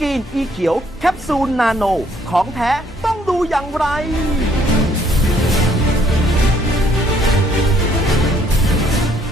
กรีนอีเขียว แคปซูลนาโน ของแท้ต้องดูอย่างไร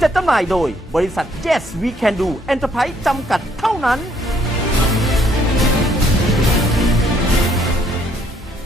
จัดจำหน่ายโดยบริษัท Yes We Can Do Enterprise จำกัดเท่านั้น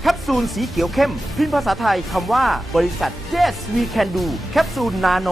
แคปซูลสีเขียวเข้ม พิมพ์ภาษาไทยคำว่าบริษัท Yes We Can Do แคปซูลนาโน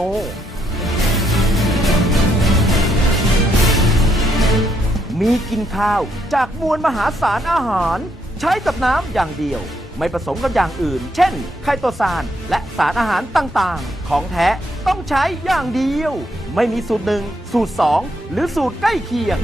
กินข้าว จากมวลมหาศาลอาหาร ใช้กับน้ำอย่างเดียว ไม่ผสมกับอย่างอื่น เช่น ไคโตซานและสารอาหารต่างๆ ของแท้ต้องใช้อย่างเดียว ไม่มีสูตรหนึ่งสูตร 2 หรือสูตรใกล้เคียง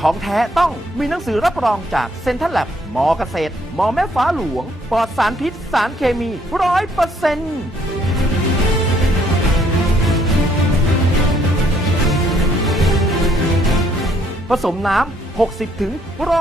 ของแท้ต้องมีหนังสือรับรองจากเซ็นทรัลแลบมอเกษตร มอแม่ฟ้าหลวงปลอดสารพิษสารเคมีร้อยเปอร์เซ็นต์ ผสมน้ำ 60 ถึง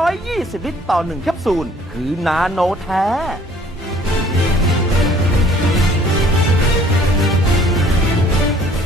120 ลิตรต่อ 1 แคปซูล คือนาโนแท้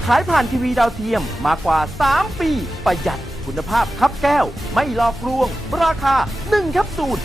ขายผ่านทีวีดาวเทียมมากว่า 3 ปี ประหยัดคุณภาพครับแก้ว ไม่หลอกลวง ราคา 1 แคปซูล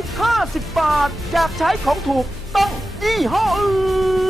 150 บาทอยากใช้ของถูกต้องยี่ห้ออื่น